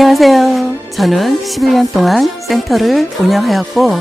안녕하세요. 저는 11년 동안 센터를 운영하였고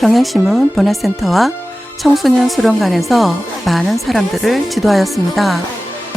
경향신문 문화센터와 청소년 수련관에서 많은 사람들을 지도하였습니다.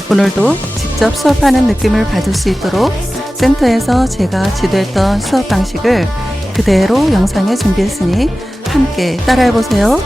오늘도 직접 수업하는 느낌을 받을 수 있도록 센터에서 제가 지도했던 수업 방식을 그대로 영상에 준비했으니 함께 따라해 보세요.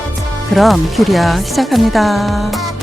그럼 규리아 시작합니다.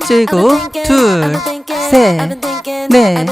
Thinking, 둘, 셋, 넷,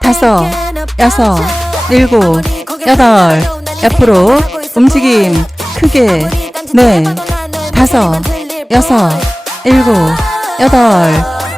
다섯, 여섯. 일곱, 여덟, 옆으로 움직임. 크게 딴짓 네, 다섯, 여섯, 뿐. 일곱, 여덟,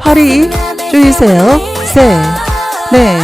허리 조이세요. 셋, 넷,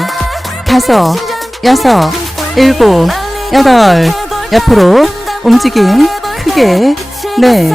다섯, 여섯, 일곱, 여덟, 옆으로 움직임 크게 넷,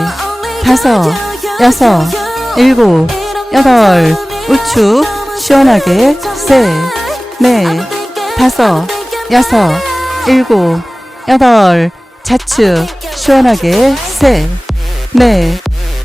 다섯, 여섯, 일곱, 여덟, 우측 시원하게 셋, 넷, 다섯, 여섯, 일곱, 여덟, 좌측 시원하게 셋, 넷,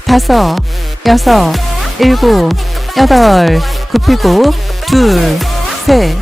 다섯, 여섯, 일곱, 여덟, 굽히고 둘, 셋,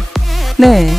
넷,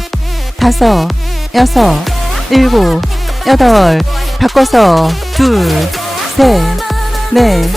다섯, 여섯, 일곱, 여덟, 바꿔서 둘, 셋, 넷,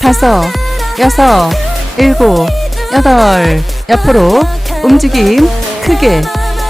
다섯, 여섯, 일곱, 여덟, 옆으로 움직임 크게.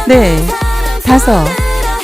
넷, 다섯,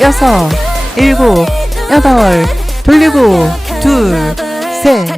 여섯, 일곱, 여덟, 돌리고 둘, 셋,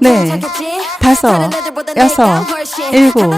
넷, 다섯, 여섯, 일곱,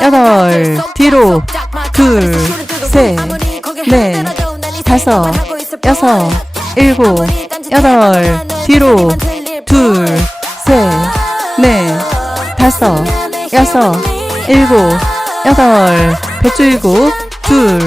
여덟, 뒤로 둘, 셋, 넷, 다섯, 여섯, 일곱, 여덟, 뒤로 둘, 셋, 넷, 다섯, 여섯, 일곱, 여덟, 배추이고 둘,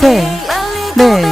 셋, 넷,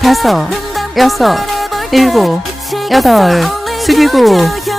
다섯, 여섯, 일곱, 여덟, 숙이고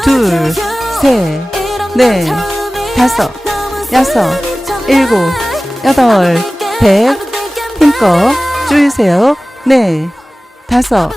둘, 셋, 넷, 다섯, 여섯, 일곱, 여덟, 백, 힘껏 조이세요. 네, 다섯,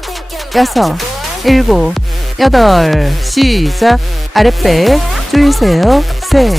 여섯, 일곱, 여덟, 시작. 아랫배 조이세요. 셋,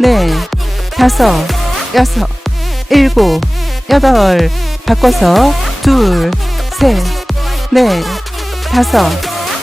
넷, 다섯, 여섯, 일곱, 여덟, 바꿔서 둘, 셋, 넷, 다섯,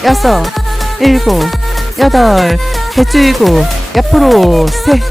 여섯, 일곱, 여덟, 배추이고 옆으로 셋,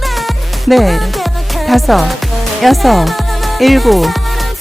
넷, 다섯, 여섯, 일곱,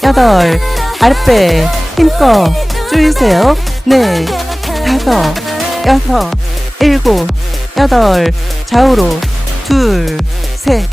여덟, 아랫배 힘껏 조이세요. 네, 다섯, 여섯, 일곱, 여덟, 좌우로 둘, 셋,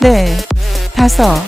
넷, 다섯,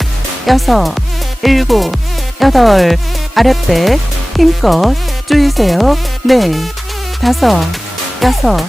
여섯, 일곱, 여덟, 아랫배 힘껏 조이세요. 네, 다섯, 여섯,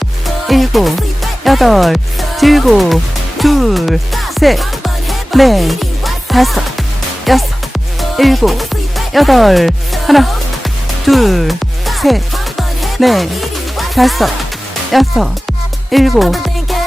일곱, 여덟, 들고 둘, 셋, 넷, 다섯, 여섯, 일곱, 여덟, 하나, 둘, 셋, 넷, 다섯, 여섯, 일곱,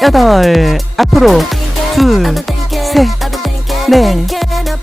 여덟, 앞으로 둘, 셋, 넷,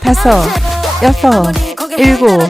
다섯, 여섯, 일곱,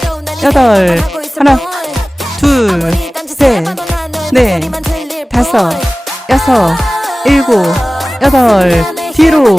여덟, 하나, 둘, 셋, 넷, 다섯, 여섯, 일곱, 여덟, 뒤로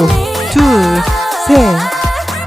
둘, 셋,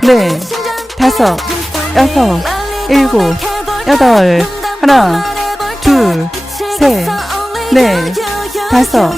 넷, 다섯, 여섯, 일곱, 여덟, 하나, 둘, 셋, 넷, 다섯,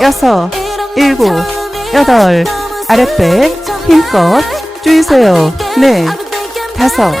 여섯, 일곱, 여덟, 아랫배 힘껏 조이세요. 네, 다섯,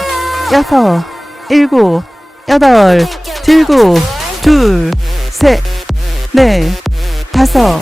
여섯, 일곱, 여덟, 들고 둘, 셋, 넷, 다섯,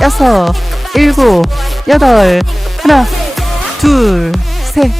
여섯, 일곱, 여덟, 하나, 둘, 셋,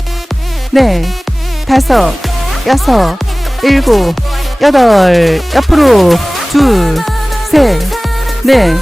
넷, 다섯, 여섯, 일곱, 여덟, 옆으로 둘, 셋, 넷,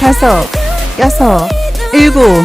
다섯, 여섯, 일곱,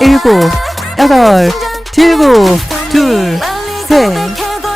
일곱, 여덟, 일곱, 둘, 셋,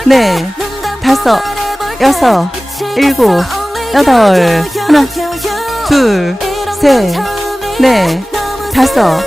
넷, 다섯, 여섯, 일곱, 여덟, 하나, 둘, 셋, 넷, 다섯,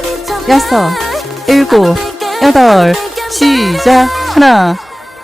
여섯, 일곱, 여덟, 시작. 하나,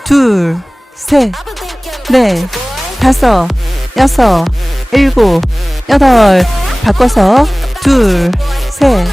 둘, 셋, 넷, 다섯, 여섯, 일곱, 여덟, 바꿔서 둘, 셋,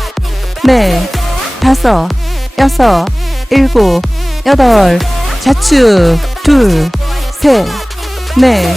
넷, 다섯, 여섯, 일곱, 여덟, 좌측 둘, 셋, 넷,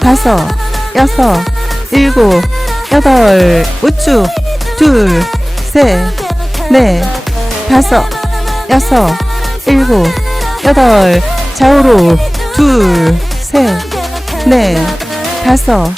다섯, 여섯, 일곱, 여덟, 우측 둘, 셋, 넷, 다섯, 여섯, 일곱, 여덟, 좌우로 둘, 셋, 넷, 다섯,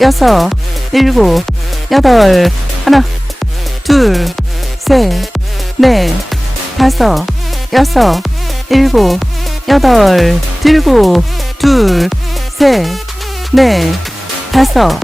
여섯, 일곱, 여덟, 하나, 둘, 셋, 넷, 다섯, 여섯, 일곱, 여덟, 일곱, 둘, 셋, 넷, 다섯,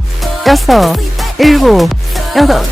여섯, 일곱, 여덟,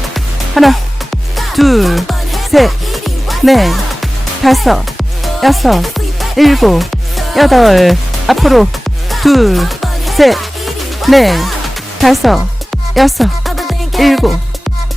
하나, 둘, 셋, 넷, 다섯, 여섯, 일곱, 여덟, 앞으로, 둘, 셋, 넷, 다섯, 여섯, 일곱,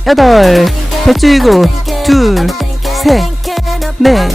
여덟, 배추이고, 둘, 셋, 넷,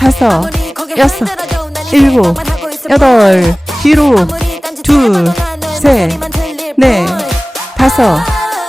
다섯, 여섯, 일곱, 여덟, 뒤로, 둘, 셋, 넷, 다섯,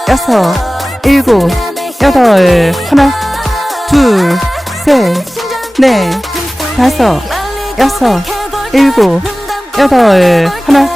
여섯, 일곱, 여덟, 하나, 둘, 셋, 넷, 다섯, 여섯, 일곱, 여덟, 하나,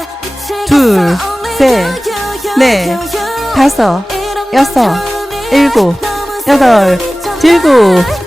둘, 셋, 넷, 다섯, 여섯, 일곱, 여덟, 일곱,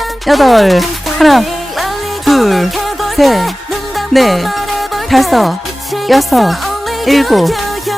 여덟, 하나, 둘, 셋, 넷, 다섯, 여섯, 일곱,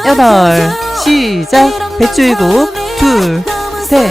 여덟, 시작. 배추이고, 둘, 셋,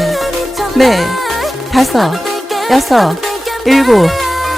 넷, 다섯, 여섯, 일곱,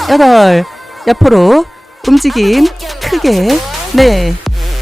여덟, 옆으로 움직임 크게, 넷,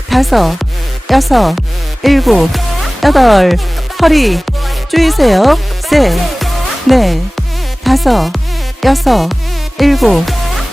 다섯, 여섯, 일곱, 여덟, 허리 조이세요. 셋, 넷, 다섯, 여섯, 일곱,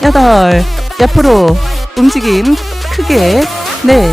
여덟, 옆으로 움직임 크게, 넷,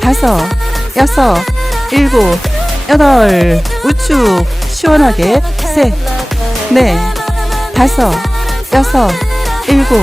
다섯, 여섯, 일곱, 여덟, 우측 시원하게, 셋, 넷, 다섯, 여섯, 일곱,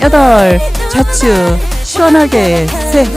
여덟, 좌측 시원하게, 셋,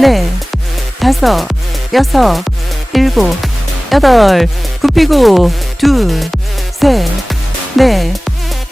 넷, 다섯, 여섯, 일곱, 여덟, 굽히고, 둘, 셋, 넷,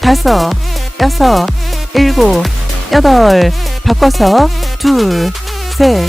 다섯, 여섯, 일곱, 여덟, 바꿔서, 둘, 셋,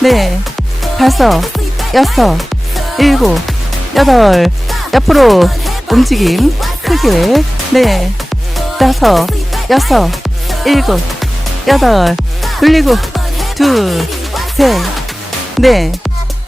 넷, 다섯, 여섯, 일곱, 여덟, 옆으로 움직임 크게, 넷, 다섯, 여섯, 일곱, 여덟, 돌리고, 둘, 셋, 넷,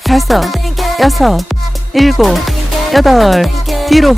다섯, 여섯, 일곱, 여덟, 뒤로,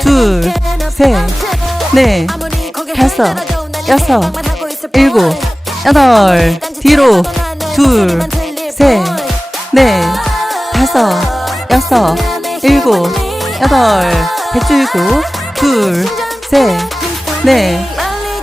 둘, 셋, 넷, 다섯, 여섯, 일곱, 여덟, 뒤로, 둘, 셋, 넷, 다섯, 여섯, 일곱, 여덟, 배추이고, 둘, 셋, 넷,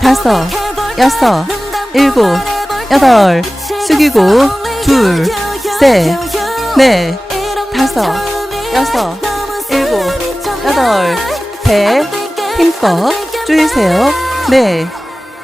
다섯, 여섯, 일곱, 여덟, 숙이고, 둘, 셋, 넷, 다섯, 여섯, 일곱, 여덟, 배 힘껏 조이세요. 네,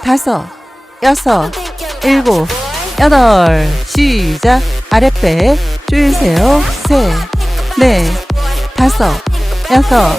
다섯, 여섯, 일곱, 여덟, 시작. 아랫배 조이세요. 셋, 넷, 다섯, 여섯,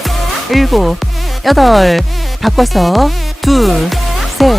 일곱, 여덟, 바꿔서 둘, 셋,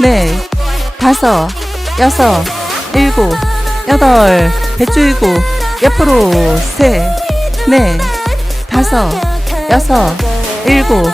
넷, 다섯, 여섯, 일곱, 여덟, 배 조이고 옆으로 셋, 넷, 다섯, 여섯, 일곱,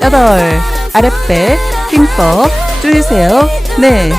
여덟, 아랫배 힘껏 조이세요. 네,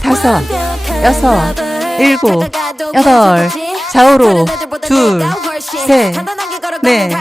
다섯, 여섯, 일곱, 여덟, 좌우로 둘, 셋, 넷,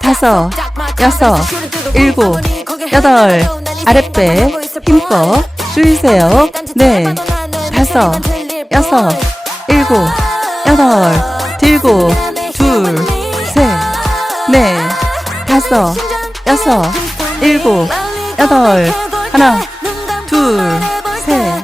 다섯, 여섯, 일곱, 여덟, 아랫배 힘껏 조이세요. 네, 다섯, 여섯, 일곱, 여덟, 일곱, 둘, 셋, 넷, 다섯, 여섯, 일곱, 여덟, 하나, 둘, 셋,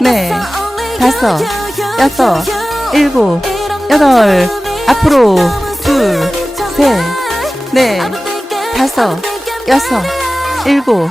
넷, 다섯, 여섯, 일곱, 여덟, 앞으로 둘, 셋, 넷, 다섯, 여섯, 일곱,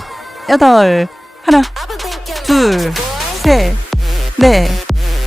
여덟, 하나, 둘, 셋, 넷,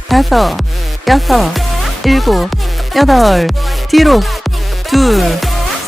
다섯, 여섯, 일곱, 여덟, 뒤로, 둘,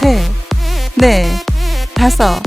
셋, 넷, 다섯,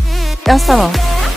여섯,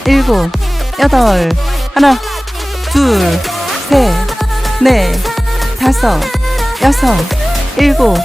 일곱, 여덟, 하나, 둘, 셋, 넷, 다섯, 여섯, 일곱,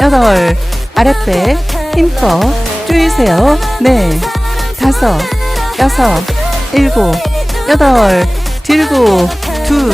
여덟, 아랫배 힘껏 조이세요. 네, 다섯, 여섯, 일곱, 여덟, 들고, 둘,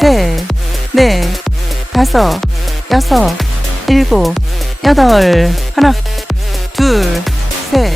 셋, 넷, 다섯, 여섯, 일곱, 여덟, 하나, 둘, 셋,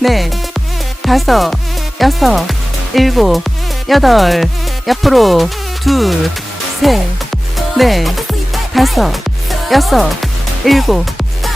넷, 다섯, 여섯, 일곱, 여덟, 옆으로 둘, 셋, 넷, 다섯, 여섯, 일곱,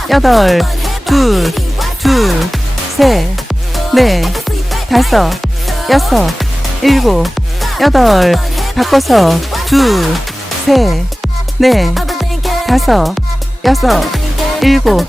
여덟, 둘, 둘, 셋, 넷, 다섯, 여섯, 일곱, 여덟, 바꿔서 둘, 셋, 넷, 다섯, 여섯, 일곱,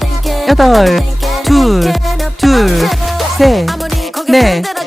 여덟, 둘, 둘, 셋, 넷,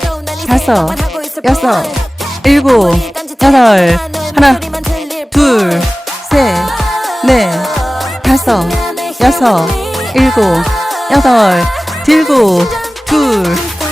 다섯, 여섯, 일곱, 여덟, 하나, 둘, 셋, 넷, 다섯, 여섯, 일곱, 여덟, 들고, 둘,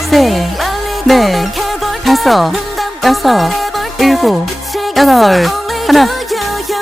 셋, 넷, 다섯, 여섯, 일곱, 여덟, 하나,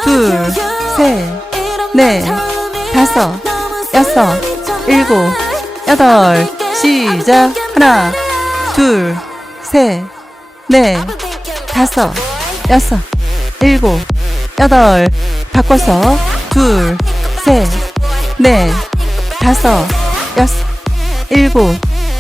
둘, 셋, 넷, 다섯, 여섯, 일곱, 여덟, 시작. 하나, 둘, 셋, 넷, 다섯, 여섯, 일곱, 여덟, 바꿔서 둘, 셋, 넷, 다섯, 여섯, 일곱,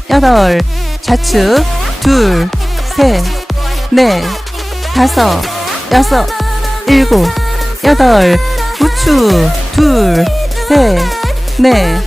여덟, 좌측 둘, 셋, 넷, 다섯, 여섯, 일곱, 여덟, 우측 둘, 셋, 넷,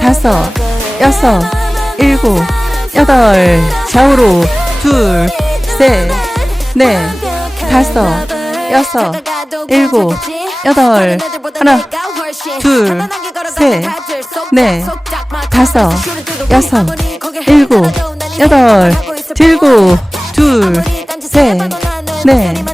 다섯, 여섯, 일곱, 여덟, 좌우로 둘, 셋, 넷, 다섯, 여섯, 일곱, 여덟, 하나, 둘, 셋, 넷, 다섯, 여섯, 일곱, 여덟, 들고, 둘, 셋, 넷,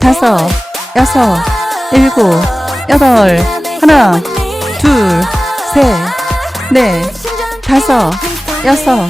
다섯, 여섯, 일곱, 여덟, 하나, 둘, 셋, 넷, 다섯, 여섯,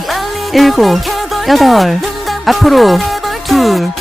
일곱, 여덟, 앞으로 둘,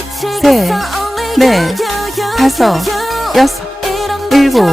셋, 넷, 다섯, 여섯, 일곱,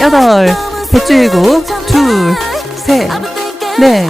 여덟, 배줄고 둘, 셋, 넷,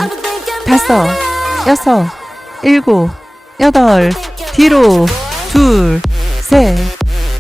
다섯, 여섯, 일곱, 여덟, 뒤로 둘, 셋,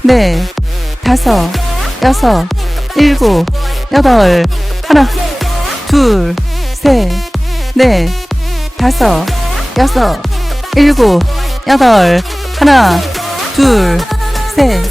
넷, 다섯, 여섯, 일곱, 여덟, 하나, 둘, 셋, 넷, 다섯, 여섯, 일곱, 여덟, 하나, 둘, 셋,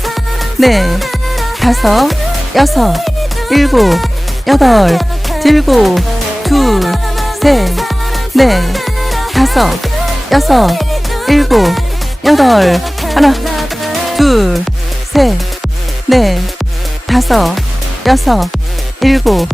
넷, 다섯, 여섯, 일곱, 여덟, 들고, 둘, 셋, 넷, 다섯, 여섯, 일곱, 여덟, 하나, 둘, 셋, 넷, 다섯, 여섯, 일곱,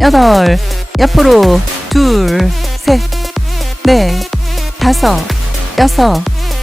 여덟, 옆으로 둘, 셋, 네, 다섯, 여섯,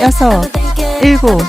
여섯. 일곱.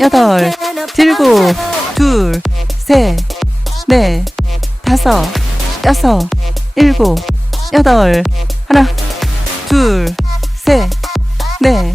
여덟, you. 둘, 셋, 넷, 다섯, 여섯, 일곱, 여덟, 하나, 둘, 셋, 넷,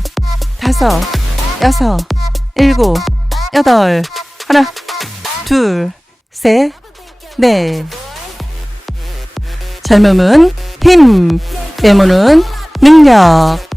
다섯, 여섯, 일곱, 여덟, 하나, 둘, 셋, 넷. 젊음은 힘, 외모는 능력.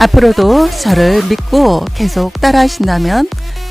앞으로도 저를 믿고 계속 따라 하신다면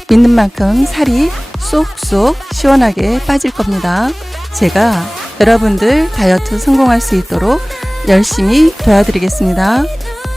믿는 만큼 살이 쏙쏙 시원하게 빠질 겁니다. 제가 여러분들 다이어트 성공할 수 있도록 열심히 도와드리겠습니다.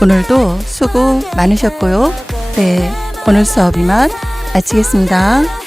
오늘도 수고 많으셨고요. 네, 오늘 수업 이만 마치겠습니다.